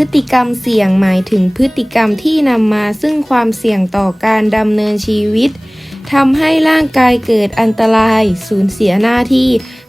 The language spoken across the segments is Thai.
พฤติกรรมเสี่ยงหมายถึงพฤติกรรมที่นำมาซึ่งความเสี่ยงต่อการดำเนินชีวิตทำให้ร่างกายเกิดอันตราย สูญเสียหน้าที่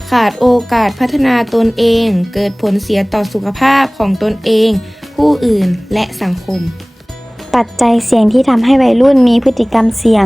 ขาดโอกาสพัฒนาตนเอง เกิดผลเสียต่อสุขภาพของตนเอง ผู้อื่นและสังคม ปัจจัยเสี่ยงที่ทำให้วัยรุ่นมีพฤติกรรมเสี่ยง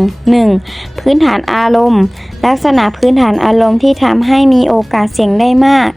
1. พื้นฐานอารมณ์ ลักษณะพื้นฐานอารมณ์ที่ทำให้มีโอกาสเสี่ยงได้มาก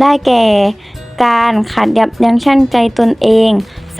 ได้แก่ การขาดยับยั้งชั่งใจตนเอง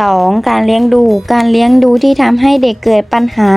2. การเลี้ยงดู การเลี้ยงดูที่ทำให้เด็กเกิดปัญหา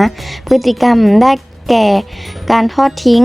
พฤติกรรมได้แก่ การทอดทิ้ง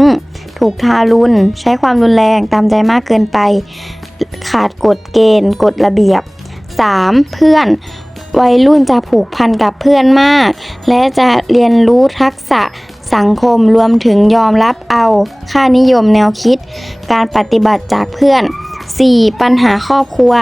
ถูกทารุณ ใช้ความรุนแรงตามใจมากเกินไป ขาดกฎเกณฑ์กฎระเบียบ 3. เพื่อนวัยรุ่นจะผูกพันกับเพื่อนมาก และจะเรียนรู้ทักษะสังคมรวมถึงยอมรับเอา ค่านิยมแนวคิด การปฏิบัติจากเพื่อน 4. ปัญหาครอบครัว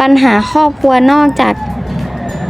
ปัญหาครอบครัวนอกจาก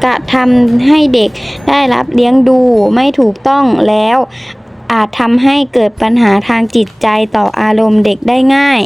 กระทำให้เด็กได้รับเลี้ยงดูไม่ถูกต้องแล้ว อาจทำให้เกิดปัญหาทางจิตใจต่ออารมณ์เด็กได้ง่าย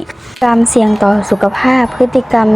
กรรมเสี่ยงต่อสุขภาพ พฤติกรรม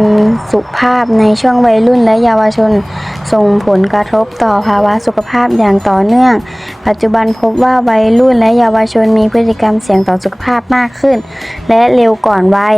สุภาพในช่วงวัยรุ่นและเยาวชน ส่งผลกระทบต่อภาวะสุขภาพอย่างต่อเนื่อง ปัจจุบันพบว่าวัยรุ่นและเยาวชนมีพฤติกรรมเสี่ยงต่อสุขภาพมากขึ้น และเร็วก่อนวัย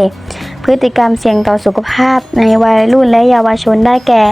พฤติกรรมเสี่ยงต่อสุขภาพในวัยรุ่นและเยาวชนได้แก่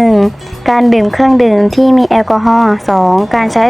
1. การดื่มเครื่องดื่มที่มีแอลกอฮอล์ 2. การใช้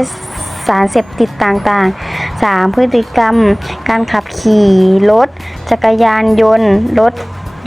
สารเสพติดต่างๆ 3. พฤติกรรม การขับขี่รถจักรยานยนต์รถ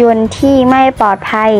ยนต์ที่ไม่ปลอดภัย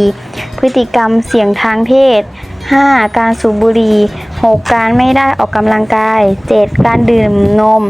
4. พฤติกรรมเสี่ยงทางเพศ 5. การสูบบุหรี่ 6. การไม่ได้ออกกำลังกาย 7. การดื่มนม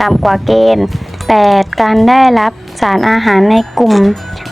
ต่ำกว่าเกณฑ์ 8. การได้รับสารอาหารในกลุ่ม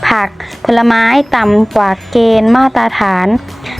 ผักผลไม้ต่ำกว่าเกณฑ์มาตรฐาน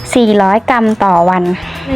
400 กรัมต่อวัน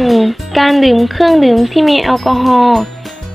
1. การดื่มเครื่องดื่มที่มีแอลกอฮอล์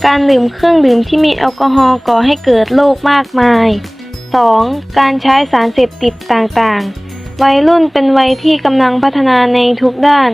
การดื่มเครื่องดื่มที่มีแอลกอฮอล์ก่อให้เกิดโรคมากมาย 2. การใช้สารเสพติดต่างๆ วัยรุ่นเป็นวัยที่กำลังพัฒนาในทุกด้าน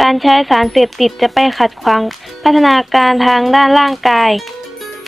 การใช้สารเสพติดจะไปขัดขวางพัฒนาการทางด้านร่างกาย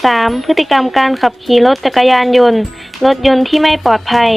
3. พฤติกรรมการขับขี่รถจักรยานยนต์ รถยนต์ที่ไม่ปลอดภัย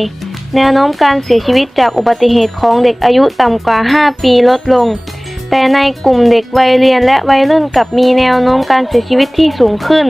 แนวโน้มการเสียชีวิตจากอุบัติเหตุของเด็กอายุต่ำกว่า 5 ปีลดลง แต่ในกลุ่มเด็กวัยเรียนและวัยรุ่นกลับมีแนวโน้มการเสียชีวิตที่สูงขึ้น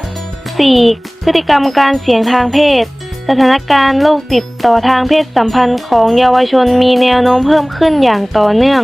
4. พฤติกรรมการเสี่ยงทางเพศ สถานการณ์โรคติดต่อทางเพศสัมพันธ์ของเยาวชนมีแนวโน้มเพิ่มขึ้นอย่างต่อเนื่อง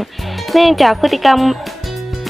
เนื่องจากพฤติกรรม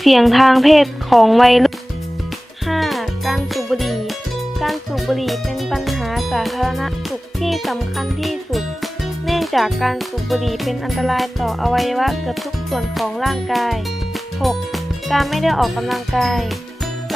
เสี่ยงทางเพศของวัยรุ่น บบุหรี่เป็นปัญหาสาธารณสุขที่สำคัญที่สุด เนื่องจากการสูบบุหรี่เป็นอันตรายต่ออวัยวะเกือบทุกส่วนของร่างกาย 6. การไม่ได้ออกกำลังกาย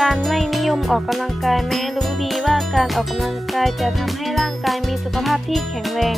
การไม่นิยมออกกำลังกายแม้รู้ดีว่าการออกกำลังกายจะทำให้ร่างกายมีสุขภาพที่แข็งแรง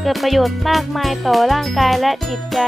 เกิดประโยชน์มากมายต่อร่างกายและจิตใจ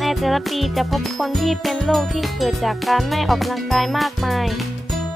ในแต่ละปีจะพบคนที่เป็นโรคที่เกิดจากการไม่ออกกำลังกายมากมาย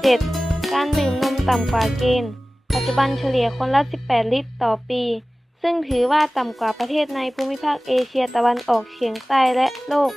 7. การดื่มนมต่ำกว่าเกณฑ์ ปัจจุบันเฉลี่ยคนละ 18 ลิตรต่อปี ซึ่งถือว่าต่ำกว่าประเทศในภูมิภาคเอเชียตะวันออกเฉียงใต้และโลก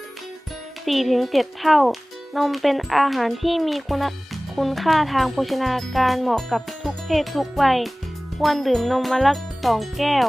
4-7 เท่า นมเป็นอาหารที่มีคุณคุณค่าทางโภชนาการเหมาะกับทุกเพศทุกวัย ควรดื่มนมวันละ 2 แก้ว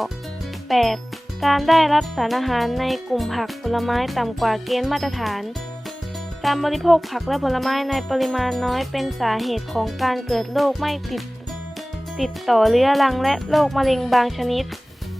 8. การได้รับสารอาหารในกลุ่มผักผลไม้ต่ำกว่าเกณฑ์มาตรฐาน การบริโภคผักและผลไม้ในปริมาณน้อยเป็นสาเหตุของการเกิดโรคไม่ติด ติดต่อเรื้อรังและโรคมะเร็งบางชนิด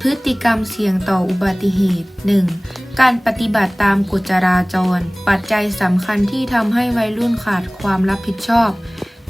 พฤติกรรมเสี่ยงต่ออุบัติเหตุ 1. การปฏิบัติตามกฎจราจร ปัจจัยสำคัญที่ทำให้วัยรุ่นขาดความรับผิดชอบ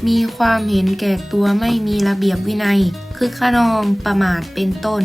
มีความเห็นแก่ตัวไม่มีระเบียบวินัย คือขนองประมาทเป็นต้น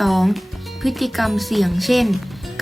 2. พฤติกรรมเสี่ยงเช่น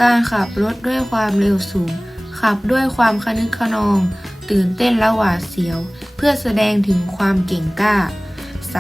การขับรถด้วยความเร็วสูง ขับด้วยความคะนึกคะนอง ตื่นเต้นและหวาดเสียว เพื่อแสดงถึงความเก่งกล้า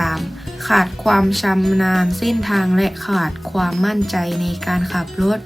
3. ขาดความชำนาญเส้นทางและขาดความมั่นใจในการขับรถ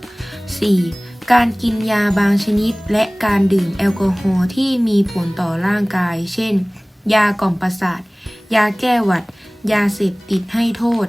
4. การกินยาบางชนิดและการดื่มแอลกอฮอล์ที่มีผลต่อร่างกาย เช่น ยากล่อมประสาท ยาแก้หวัด ยาเสพติดให้โทษ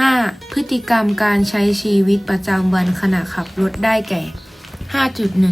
5. พฤติกรรมการใช้ชีวิตประจำวันขณะขับรถได้แก่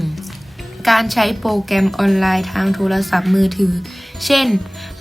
5.1 การใช้โปรแกรมออนไลน์ทางโทรศัพท์มือถือ เช่น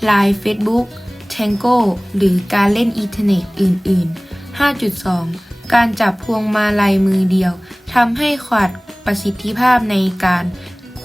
Line Facebook Tango หรือการเล่นอินเทเน็ตอื่น ๆ 5.2 การจับพวงมาลัยมือเดียวทำให้ขาดประสิทธิภาพในการ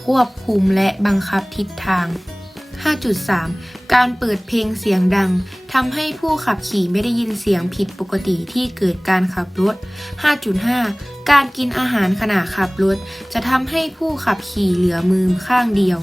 ควบคุมและบังคับทิศทาง 5.3 การเปิดเพลงเสียงดังทำให้ผู้ขับขี่ไม่ได้ยินเสียงผิดปกติที่เกิดการขับรถ 5.5 การกินอาหารขณะขับรถ จะทำให้ผู้ขับขี่เหลือมือข้างเดียว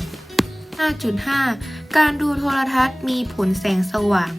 5.5 การดูโทรทัศน์มีผลแสงสว่าง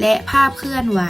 และภาพเคลื่อนไหว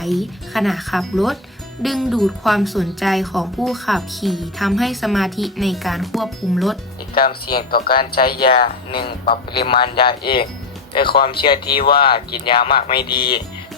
ขณะขับรถ ดึงดูดความสนใจของผู้ขับขี่ทำให้สมาธิในการควบคุมรถพฤติกรรมเสี่ยงต่อการใช้ยา 1. ปรับปริมาณยาเองด้วยความเชื่อที่ว่ากินยามากไม่ดี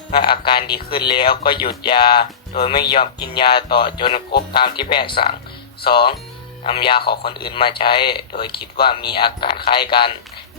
เมื่ออาการดีขึ้นแล้วก็หยุดยา โดยไม่ยอมกินยาต่อจนครบตามที่แพทย์สั่ง 2. นำยาของคนอื่นมาใช้ โดยคิดว่ามีอาการคล้ายกัน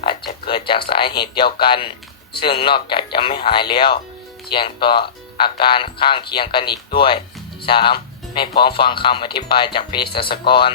อาจจะเกิดจากสาเหตุเดียวกัน ซึ่งนอกจากจะไม่หายแล้วเสี่ยงต่ออาการข้างเคียงกันอีกด้วย 3. ไม่พร้อมฟังคำอธิบายจากเภสัชกร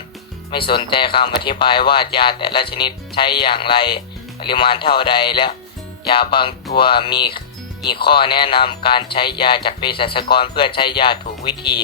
ไม่สนใจคำอธิบายว่ายาแต่ละชนิดใช้อย่างไร ปริมาณเท่าใดและยาบางตัวมีมีข้อแนะนำการใช้ยาจากเภสัชกรเพื่อใช้ยาถูกวิธี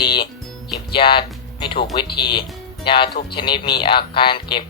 4. เก็บยาไม่ถูกวิธี ยาทุกชนิดมีอาการเก็บ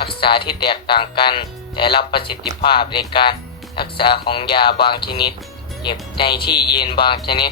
รักษาที่แตกต่างกัน แต่รับประสิทธิภาพในการรักษาของยาบางชนิด เก็บในที่เย็นบางชนิด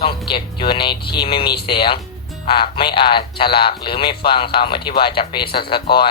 ต้องเก็บอยู่ในที่ไม่มีแสงหากไม่อ่านฉลากหรือไม่ฟังคำอธิบายจากเภสัชกร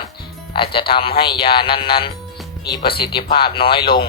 อาจจะทำให้ยานั้นๆ มีประสิทธิภาพน้อยลง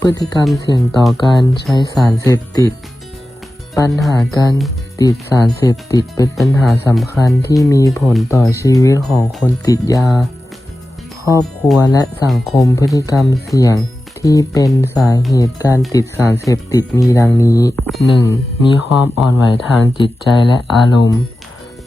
พฤติกรรมเสี่ยงต่อการใช้สารเสพติด ปัญหาการติดสารเสพติดเป็นปัญหาสำคัญที่มีผลต่อชีวิตของคนติดยา ครอบครัวและสังคมพฤติกรรมเสี่ยงที่เป็นสาเหตุการติดสารเสพติดมีดังนี้ 1. มีความอ่อนไหวทางจิตใจและอารมณ์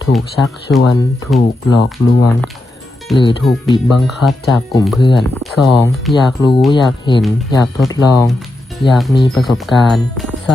ถูกชักชวน ถูกหลอกลวง หรือถูกบีบบังคับจากกลุ่มเพื่อน 2. อยากรู้อยากเห็น อยากทดลอง อยากมีประสบการณ์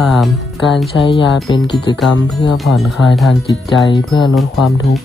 3. การใช้ยาเป็นกิจกรรมเพื่อผ่อนคลายทางจิตใจเพื่อลดความทุกข์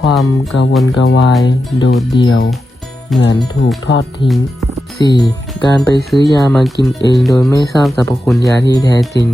ความกระวนกระวาย โดดเดี่ยว เหมือนถูกทอดทิ้ง 4. การไปซื้อยามากินเองโดยไม่ทราบสรรพคุณยาที่แท้จริง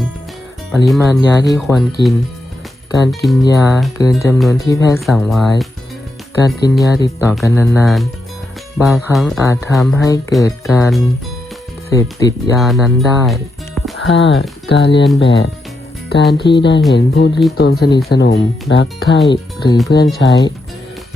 ปริมาณยาที่ควรกิน การกินยาเกินจำนวนที่แพทย์สั่งไว้ การกินยาติดต่อกันนานๆ บางครั้งอาจทำให้เกิดการเสพติดยานั้นได้ 5. การเรียนแบบ การที่ได้เห็นผู้ที่ตนสนิทสนม รักใคร่หรือเพื่อนใช้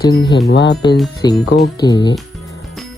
จึงเห็นว่าเป็นสิ่งโก้เก๋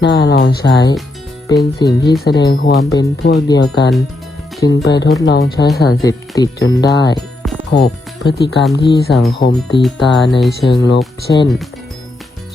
น่าลองใช้ เป็นสิ่งที่แสดงความเป็นพวกเดียวกัน จึงไปทดลองใช้สารเสพติดจนได้ 6. พฤติกรรมที่สังคมตีตาในเชิงลบ เช่น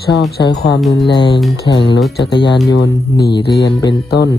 ชอบใช้ความรุนแรง แข่งรถจักรยานยนต์ หนีเรียนเป็นต้น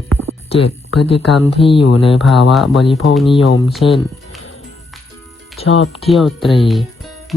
7. พฤติกรรมที่อยู่ในภาวะบริโภคนิยม เช่น ชอบเที่ยวเตร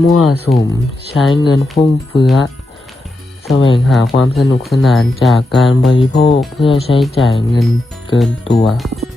มั่วสุม ใช้เงินฟุ่มเฟือย แสวงหาความสนุกสนานจากการบริโภคเพื่อใช้จ่ายเงินเกินตัว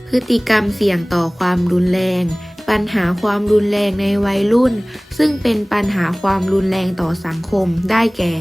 พฤติกรรมเสี่ยงต่อความรุนแรง ปัญหาความรุนแรงในวัยรุ่น ซึ่งเป็นปัญหาความรุนแรงต่อสังคมได้แก่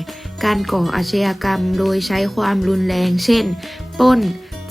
การก่ออาชญากรรมโดยใช้ความรุนแรง เช่น ป้น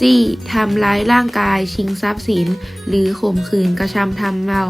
จี้ทำร้ายร่างกาย ชิงทรัพย์สิน หรือข่มขืนกระทำทำเรา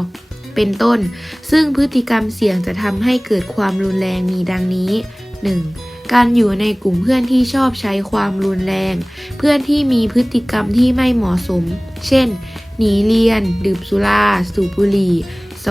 เป็นต้น ซึ่งพฤติกรรมเสี่ยงจะทำให้เกิดความรุนแรงมีดังนี้ 1. การอยู่ในกลุ่มเพื่อนที่ชอบใช้ความรุนแรง เพื่อนที่มีพฤติกรรมที่ไม่เหมาะสม เช่น หนีเรียน ดื่มสุรา สูบบุหรี่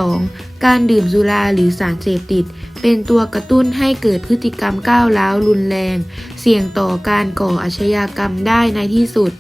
2. การดื่มสุราหรือสารเสพติด เป็นตัวกระตุ้นให้เกิดพฤติกรรมก้าวร้าวรุนแรง เสี่ยงต่อการก่ออาชญากรรมได้ในที่สุด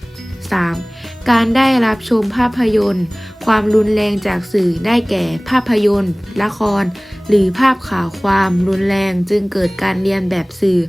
3. การได้รับชมภาพยนตร์ ความรุนแรงจากสื่อได้แก่ภาพยนตร์ ละคร หรือภาพข่าวความรุนแรงจึงเกิดการเรียนแบบสื่อ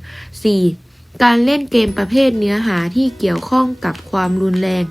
4. การเล่นเกมประเภทเนื้อหาที่เกี่ยวข้องกับความรุนแรง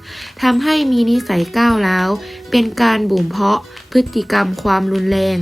ทำให้มีนิสัยก้าวร้าว เป็นการบ่มเพาะพฤติกรรมความรุนแรง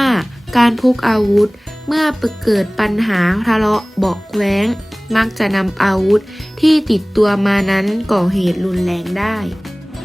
5. การพกอาวุธ เมื่อเกิดปัญหาทะเลาะเบาะแว้ง มักจะนำอาวุธที่ติดตัวมานั้นก่อเหตุรุนแรงได้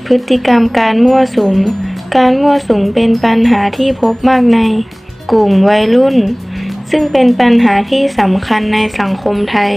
พฤติกรรมการมั่วสุม การมั่วสุมเป็นปัญหาที่พบมากใน กลุ่มวัยรุ่น ซึ่งเป็นปัญหาที่สำคัญในสังคมไทย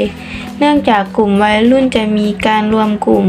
เนื่องจากกลุ่มวัยรุ่นจะมีการรวมกลุ่ม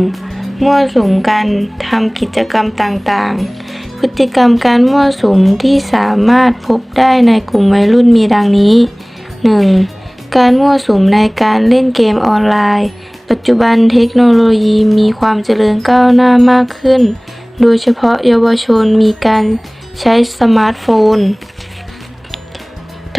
มั่วสุมกันทำกิจกรรมต่างๆพฤติกรรมการมั่วสุมที่สามารถพบได้ในกลุ่มวัยรุ่นมีดังนี้ 1. การมั่วสุมในการเล่นเกมออนไลน์ ปัจจุบันเทคโนโลยีมีความเจริญก้าวหน้ามากขึ้น โดยเฉพาะเยาวชนมีการใช้สมาร์ทโฟน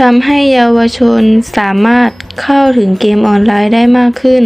ทำให้เยาวชนสามารถเข้าถึงเกมออนไลน์ได้มากขึ้น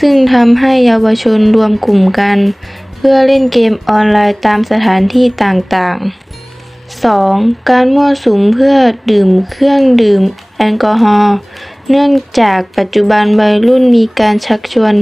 ซึ่งทำให้เยาวชนรวมกลุ่มกัน เพื่อเล่นเกมออนไลน์ตามสถานที่ต่างๆ 2. การมั่วสุมเพื่อดื่มเครื่องดื่มแอลกอฮอล์ เนื่องจากปัจจุบันวัยรุ่นมีการชักชวน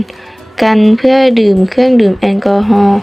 กันเพื่อดื่มเครื่องดื่มแอลกอฮอล์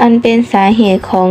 อันเป็นสาเหตุของ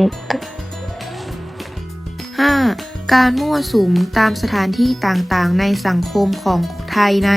5. การมั่วสุมตามสถานที่ต่างๆ ในสังคมของไทยใน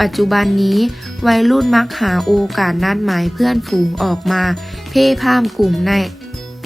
ปัจจุบันนี้ วัยรุ่นมักหาโอกาสนัดหมายเพื่อนฝูงออกมา เพ่พ่ามกลุ่มใน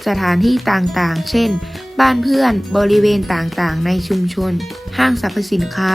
สถานที่ต่างๆ เช่น บ้านเพื่อนบริเวณต่างๆ ในชุมชน ห้างสรรพสินค้า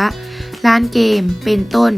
ร้านเกม เป็นต้น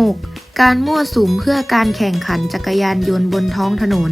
6. การมั่วสุมเพื่อการแข่งขันจักรยานยนต์บนท้องถนน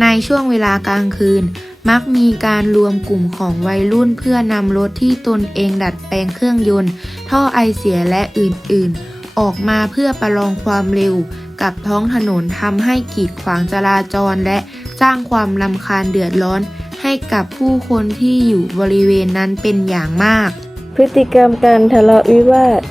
ในช่วงเวลากลางคืน มักมีการรวมกลุ่มของวัยรุ่นเพื่อนำรถที่ตนเองดัดแปลงเครื่องยนต์ ท่อไอเสียและอื่นๆ ออกมาเพื่อประลองความเร็วกับท้องถนนทำให้กีดขวางจราจรและสร้างความลำคาญเดือดร้อน ให้กับผู้คนที่อยู่บริเวณนั้นเป็นอย่างมาก พฤติกรรมการทะเลาะวิวาท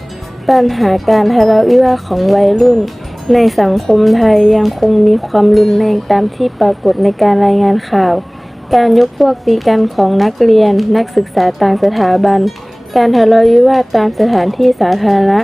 ปัญหาการทะเลาะวิวาทของวัยรุ่น ในสังคมไทยยังคงมีความรุนแรงตามที่ปรากฏในการรายงานข่าว การยกพวกตีกันของนักเรียน นักศึกษาต่างสถาบัน การทะเลาะวิวาทตามสถานที่สาธารณะ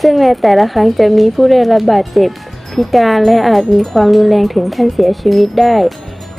ซึ่งในแต่ละครั้งจะมีผู้ได้รับบาดเจ็บ พิการและอาจมีความรุนแรงถึงขั้นเสียชีวิตได้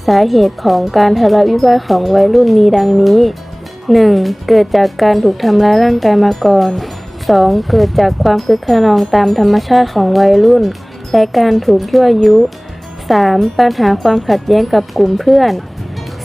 สาเหตุของการทะเลาะวิวาทของวัยรุ่นมีดังนี้ 1. เกิดจากการถูกทำร้ายร่างกายมาก่อน 2. เกิดจากความคึกขนองตามธรรมชาติของวัยรุ่น และการถูกยั่วยุ 3. ปัญหาความขัดแย้งกับกลุ่มเพื่อน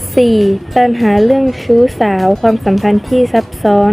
4. ปัญหาเรื่องชู้สาว ความสัมพันธ์ที่ซับซ้อน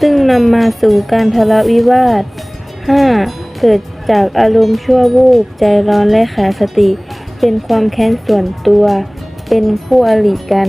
ซึ่งนำมาสู่การทะเลาะวิวาท 5. เกิดจากอารมณ์ชั่ววูบ ใจร้อนและขาดสติ เป็นความแค้นส่วนตัว เป็นคู่อริกัน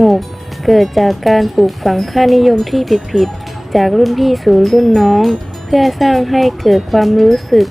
6. เกิดจากการปลูกฝังค่านิยมที่ผิดๆ จากรุ่นพี่สู่รุ่นน้อง เพื่อสร้างให้เกิดความรู้สึก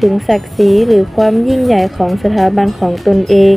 ถึงศักดิ์ศรีหรือความยิ่งใหญ่ของสถาบันของตนเอง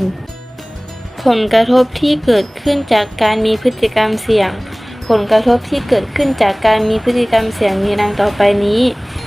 ผลกระทบที่เกิดขึ้นจากการมีพฤติกรรมเสี่ยง ผลกระทบที่เกิดขึ้นจากการมีพฤติกรรมเสี่ยงมีดังต่อไปนี้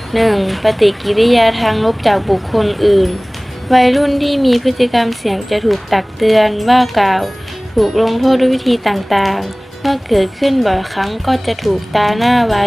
1. ปฏิกิริยาทางลบจากบุคคลอื่น วัยรุ่นที่มีพฤติกรรมเสี่ยงจะถูกตักเตือนว่ากล่าว ถูกลงโทษด้วยวิธีต่างๆ เมื่อเกิดขึ้นบ่อยครั้งก็จะถูกตาหน้าไว้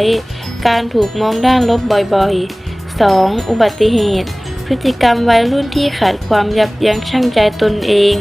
การถูกมองด้านลบบ่อยๆ 2. อุบัติเหตุ พฤติกรรมวัยรุ่นที่ขาดความยับยั้งชั่งใจตนเอง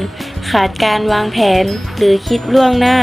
ขาดการวางแผนหรือคิดล่วงหน้า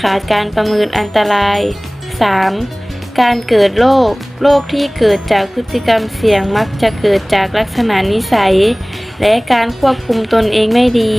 ขาดการประเมินอันตราย 3. การเกิดโรค โรคที่เกิดจากพฤติกรรมเสี่ยงมักจะเกิดจากลักษณะนิสัย และการควบคุมตนเองไม่ดี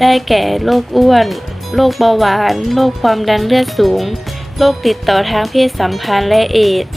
ได้แก่โรคอ้วน โรคเบาหวาน โรคความดันเลือดสูง โรคติดต่อทางเพศสัมพันธ์และเอดส์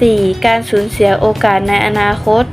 4. การสูญเสียโอกาสในอนาคต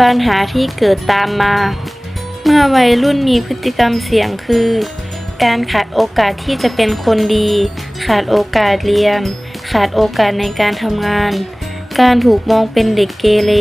ปัญหาที่เกิดตามมา เมื่อวัยรุ่นมีพฤติกรรมเสี่ยงคือ การขาดโอกาสที่จะเป็นคนดี ขาดโอกาสเรียน ขาดโอกาสในการทำงาน การถูกมองเป็นเด็กเกเร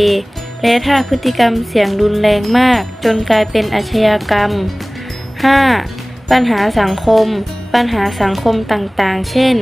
และถ้าพฤติกรรมเสี่ยงรุนแรงมาก จนกลายเป็นอาชญากรรม 5. ปัญหาสังคม ปัญหาสังคมต่างๆ เช่น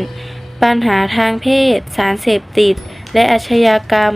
ปัญหาทางเพศ สารเสพติด และอาชญากรรม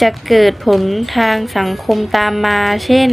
จะเกิดผลทางสังคมตามมา เช่น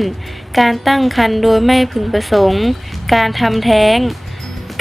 การตั้งครรภ์โดยไม่พึงประสงค์ การทำแท้ง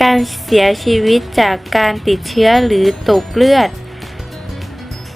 การเสียชีวิตจากการติดเชื้อหรือตกเลือด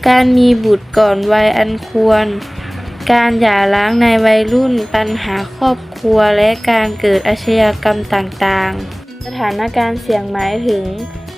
การมีบุตรก่อนวัยอันควร การหย่าร้างในวัยรุ่น ปัญหาครอบ ครัวและการเกิดอาชญากรรมต่างๆ สถานการณ์เสี่ยงหมายถึง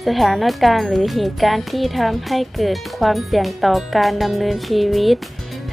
สถานการณ์หรือเหตุการณ์ที่ทำให้เกิดความเสี่ยงต่อการดำเนินชีวิต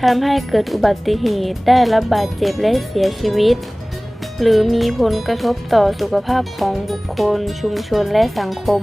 ทำให้เกิดอุบัติเหตุได้รับบาดเจ็บและเสียชีวิต หรือมีผลกระทบต่อสุขภาพของบุคคล ชุมชนและสังคม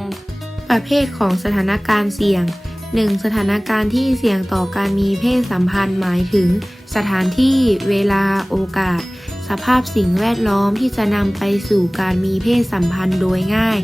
ประเภทของสถานการณ์เสี่ยง 1. สถานการณ์ที่เสี่ยงต่อการมีเพศสัมพันธ์หมายถึง สถานที่ เวลา โอกาส สภาพสิ่งแวดล้อมที่จะนำไปสู่การมีเพศสัมพันธ์โดยง่าย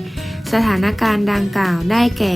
สถานการณ์ดังกล่าวได้แก่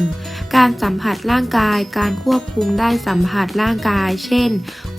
1. การสัมผัสร่างกาย การควบคุมได้สัมผัสร่างกาย เช่น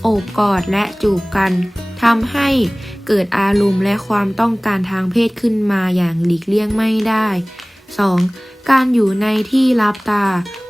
โอบกอดและจูบกันทำให้เกิดอารมณ์และความต้องการทางเพศขึ้นมาอย่างหลีกเลี่ยงไม่ได้ 2. การอยู่ในที่รับตา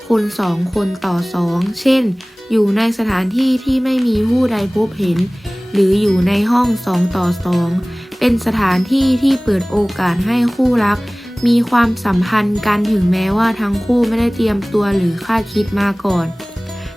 คนสองคนต่อสอง เช่น อยู่ในสถานที่ที่ไม่มีผู้ใดพบเห็น หรืออยู่ในห้องสองต่อสองเป็นสถานที่ที่เปิดโอกาสให้คู่รัก มีความสัมพันธ์กันถึงแม้ว่าทั้งคู่ไม่ได้เตรียมตัวหรือคาดคิดมาก่อน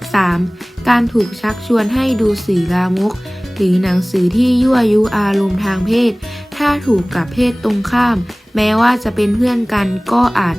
3. การถูกชักชวนให้ดูสื่อลามก หรือหนังสือที่ยั่วยุอารมณ์ทางเพศ ถ้าถูกกับเพศตรงข้าม แม้ว่าจะเป็นเพื่อนกันก็อาจ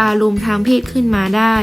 อารมณ์ทางเพศขึ้นมาได้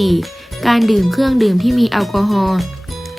4. การดื่มเครื่องดื่มที่มีแอลกอฮอล์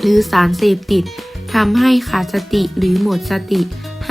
หรือสารเสพติด ทำให้ขาดสติหรือหมดสติ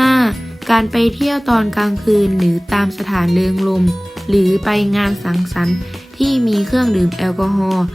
5. การไปเที่ยวตอนกลางคืนหรือตามสถานเริงลมหรือไปงานสังสรรค์ที่มีเครื่องดื่มแอลกอฮอล์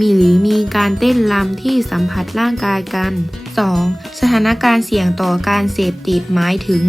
มีหรือมีการเต้นรำที่สัมผัสร่างกายกัน 2. สถานการณ์เสี่ยงต่อการเสพติดหมายถึง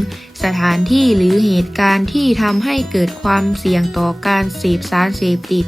สถานที่หรือเหตุการณ์ที่ทำให้เกิดความเสี่ยงต่อการเสพสารเสพติด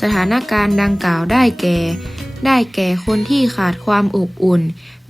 สถานการณ์ดังกล่าวได้แก่ ได้แก่คนที่ขาดความอบอุ่น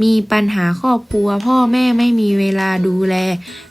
มีปัญหาครอบครัว พ่อแม่ไม่มีเวลาดูแล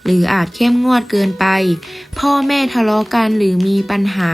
หรืออาจเข้มงวดเกินไป พ่อแม่ทะเลาะกันหรือมีปัญหา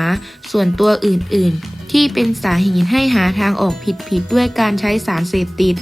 ส่วนตัวอื่น ๆ ที่เป็นสาเหตุให้หาทางออกผิด ๆ ด้วยการใช้สารเสพติด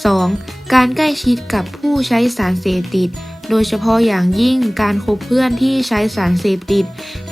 2. การใกล้ชิดกับผู้ใช้สารเสพติด โดยเฉพาะอย่างยิ่งการคบเพื่อนที่ใช้สารเสพติด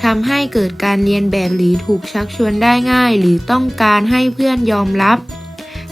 ทำให้เกิดการเรียนแบบหรือถูกชักชวนได้ง่าย หรือต้องการให้เพื่อนยอมรับ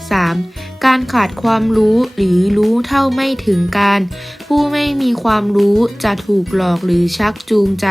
3. การขาดความรู้หรือรู้เท่าไม่ถึงการ ผู้ไม่มีความรู้จะถูกหลอกหรือชักจูงใจ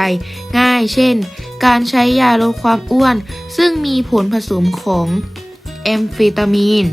ง่าย เช่น การใช้ยาลดความอ้วน ซึ่งมีผลผสมของแอมเฟตามีน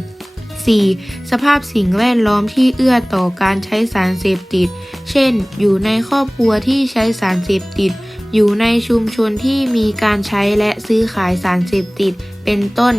4. สภาพสิ่งแวดล้อมที่เอื้อต่อการใช้สารเสพติด เช่น อยู่ในครอบครัวที่ใช้สารเสพติด อยู่ในชุมชนที่มีการใช้และซื้อขายสารเสพติด เป็นต้น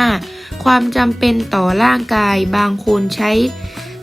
5. ความจำเป็นต่อร่างกาย บางคนใช้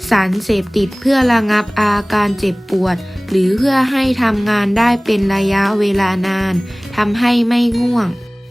สารเสพติดเพื่อระงับอาการเจ็บปวด หรือเพื่อให้ทำงานได้เป็นระยะเวลานานทำให้ไม่ง่วง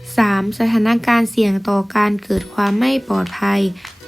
3. สถานการณ์เสี่ยงต่อการเกิดความไม่ปลอดภัย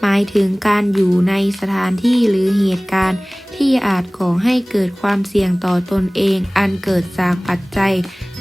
หมายถึงการอยู่ในสถานที่หรือเหตุการณ์ ที่อาจก่อให้เกิดความเสี่ยงต่อตนเอง อันเกิดจากปัจจัย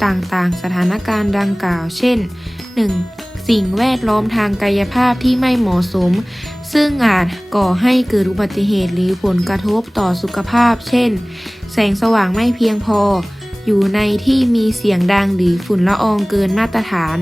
ต่างๆ สถานการณ์ดังกล่าว เช่น 1. สิ่งแวดล้อมทางกายภาพที่ไม่เหมาะสม ซึ่งอาจก่อให้เกิดอุบัติเหตุหรือผลกระทบต่อสุขภาพ เช่น แสงสว่างไม่เพียงพอ อยู่ในที่มีเสียงดังหรือฝุ่นละอองเกินมาตรฐาน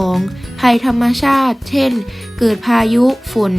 2. ภัยธรรมชาติ เช่น เกิดพายุ ฝน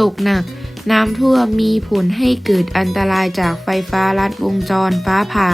ตกหนัก น้ำท่วมมีผลให้เกิดอันตรายจากไฟฟ้าลัดวงจรฟ้าผ่า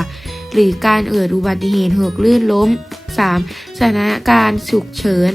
หรือการเกิดอุบัติเหตุหกลื่นล้ม 3. สถานการณ์ฉุกเฉิน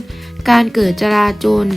การเกิดจราจน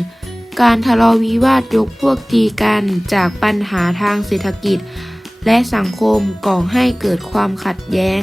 การทะเลาะวิวาทยกพวกตีกันจากปัญหาทางเศรษฐกิจ และสังคมก่อให้เกิดความขัดแย้ง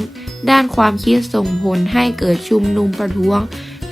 ด้านความคิดส่งผลให้เกิดชุมนุมประท้วง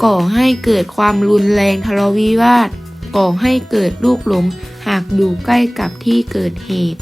ก่อให้เกิดความรุนแรงทะเลาะวิวาท ก่อให้เกิดลูกหลง หากอยู่ใกล้กับที่เกิดเหตุ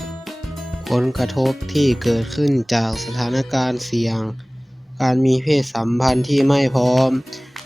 ผลกระทบที่เกิดขึ้นจากสถานการณ์เสี่ยง การมีเพศสัมพันธ์ที่ไม่พร้อม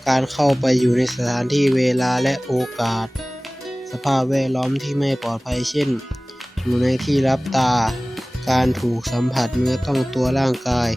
การเข้าไปอยู่ในสถานที่เวลาและโอกาส สภาพแวดล้อมที่ไม่ปลอดภัยเช่น อยู่ในที่รับตา การถูกสัมผัสเนื้อต้องตัวร่างกาย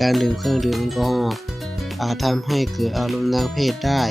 การดื่มเครื่องดื่มแอลกอฮอล์ อาจทำให้เกิดอารมณ์ทางเพศได้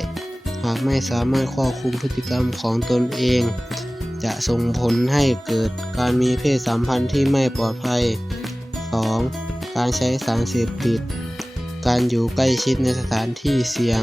หากไม่สามารถควบคุมพฤติกรรมของตนเอง จะส่งผลให้เกิดการมีเพศสัมพันธ์ที่ไม่ปลอดภัย 2. การใช้สารเสพติด การอยู่ใกล้ชิดในสถานที่เสี่ยง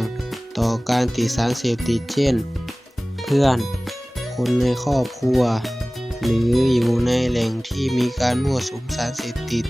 ต่อการติดสารเสพติดเช่น เพื่อน คนในครอบครัว หรืออยู่ในแหล่งที่มีการมั่วสุมสารเสพติด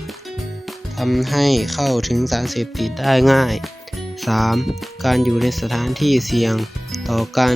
ทำให้เข้าถึงสารเสพติดได้ง่าย 3. การอยู่ในสถานที่เสี่ยงต่อกัน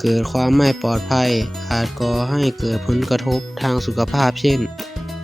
เกิดความไม่ปลอดภัย อาจก่อให้เกิดผลกระทบทางสุขภาพเช่น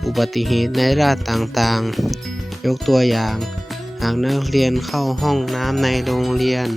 อุบัติเหตุในด้านต่างๆ ยกตัวอย่าง หากนักเรียนเข้าห้องน้ำในโรงเรียน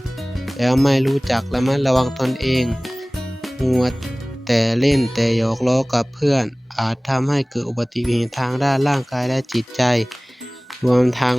แล้วไม่รู้จักระมัดระวังตนเองมัวแต่เล่นแต่หยอกล้อกับเพื่อน อาจทำให้เกิดอุบัติเหตุทางด้านร่างกายและจิตใจ รวมทั้ง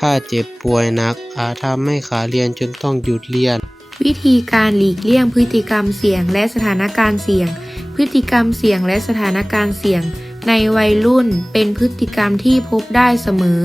ถ้าเจ็บป่วยหนักอาจทำให้ขาเรียนจนต้องหยุดเรียน วิธีการหลีกเลี่ยงพฤติกรรมเสี่ยงและสถานการณ์เสี่ยง พฤติกรรมเสี่ยงและสถานการณ์เสี่ยง ในวัยรุ่นเป็นพฤติกรรมที่พบได้เสมอ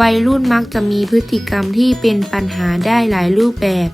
วัยรุ่นมักจะมีพฤติกรรมที่เป็นปัญหาได้หลายรูปแบบ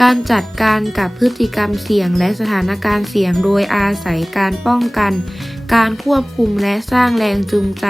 การจัดการกับพฤติกรรมเสี่ยงและสถานการณ์เสี่ยงโดยอาศัยการป้องกัน การควบคุมและสร้างแรงจูงใจ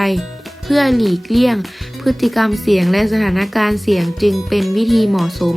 พื่อหลีกเลี่ยง พฤติกรรมเสี่ยงและสถานการณ์เสี่ยงจึงเป็นวิธีเหมาะสม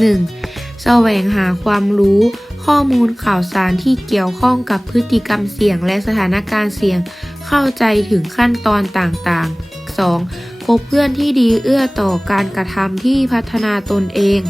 1. แสวงหาความรู้ ข้อมูลข่าวสารที่เกี่ยวข้องกับพฤติกรรมเสี่ยงและสถานการณ์เสี่ยง เข้าใจถึงขั้นตอนต่างๆ 2. คบเพื่อนที่ดีเอื้อต่อการกระทำที่พัฒนาตนเอง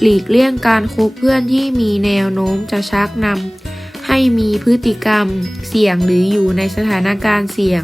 หลีกเลี่ยงการคบเพื่อนที่มีแนวโน้มจะชักนำให้มีพฤติกรรมเสี่ยงหรืออยู่ในสถานการณ์เสี่ยง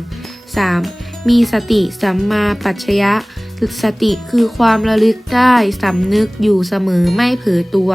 3. มีสติสัมมาปัจฉยะสติคือความระลึกได้สำนึกอยู่เสมอไม่เผลอตัว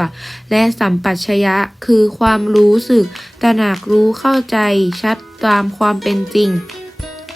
และสัมปัชยะคือความรู้สึก ตระหนักรู้เข้าใจชัดตามความเป็นจริง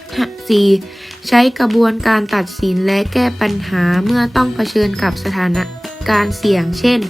4. ใช้กระบวนการตัดสินและแก้ปัญหาเมื่อต้องเผชิญกับสถานการณ์เสี่ยง เช่น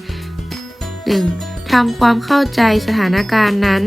1. ทำความเข้าใจสถานการณ์นั้น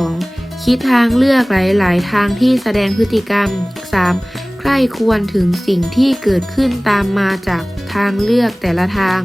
2. คิดทางเลือกหลาย ๆ ทางที่แสดงพฤติกรรม 3. ใคร่ควรถึงสิ่งที่เกิดขึ้นตามมาจากทางเลือกแต่ละทาง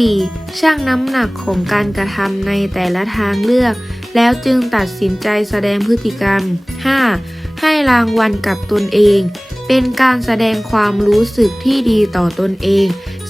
4. ชั่งน้ำหนักของการกระทำในแต่ละทางเลือก แล้วจึงตัดสินใจแสดงพฤติกรรม 5. ให้รางวัลกับตนเอง เป็นการแสดงความรู้สึกที่ดีต่อตนเอง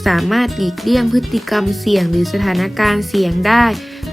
สามารถหลีกเลี่ยงพฤติกรรมเสี่ยงหรือสถานการณ์เสี่ยงได้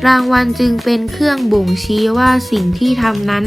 รางวัลจึงเป็นเครื่องบ่งชี้ว่าสิ่งที่ทำนั้น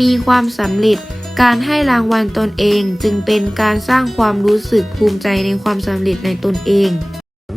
มีความสำเร็จ การให้รางวัลตนเองจึงเป็นการสร้างความรู้สึกภูมิใจในความสำเร็จในตนเอง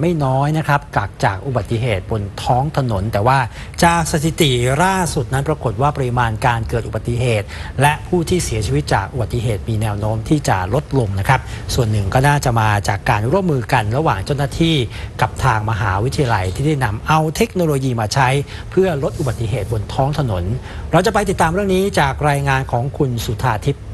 ไม่น้อยนะครับจากจากอุบัติเหตุบนท้องถนน แต่ว่าจากสถิติล่าสุดนั้นปรากฏว่าปริมาณการเกิดอุบัติเหตุ และผู้ที่เสียชีวิตจากอุบัติเหตุมีแนวโน้มที่จะลดลงนะครับ ส่วนหนึ่งก็น่าจะมาจากการร่วมมือกันระหว่างเจ้าหน้าที่กับทางมหาวิทยาลัยที่ได้นำเอาเทคโนโลยีมาใช้ เพื่อลดอุบัติเหตุบนท้องถนน เราจะไปติดตามเรื่องนี้จากรายงานของคุณสุธาทิพย์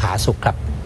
ผาสุขครับ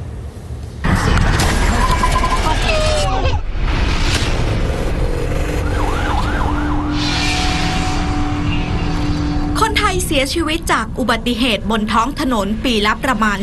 เสียชีวิตจากอุบัติเหตุบนท้องถนนปีละประมาณ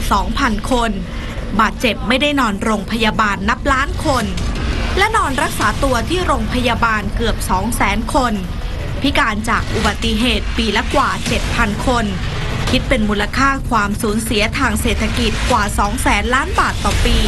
22,000 คน บาดเจ็บไม่ได้นอนโรงพยาบาลนับล้านคน และนอนรักษาตัวที่โรงพยาบาลเกือบ 200,000 คน พิการจากอุบัติเหตุปีละกว่า 7,000 คน คิดเป็นมูลค่าความสูญเสียทางเศรษฐกิจกว่า 200,000 ล้านบาทต่อปี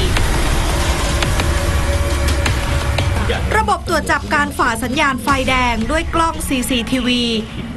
ระบบตรวจจับการฝ่าสัญญาณไฟแดงด้วยกล้อง CCTV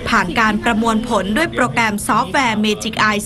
ผ่านการประมวลผลด้วยโปรแกรมซอฟต์แวร์ Magic Eye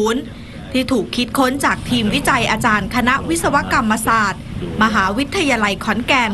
4.0 ที่ถูกคิดค้นจากทีมวิจัยอาจารย์คณะวิศวกรรมศาสตร์ มหาวิทยาลัยขอนแก่น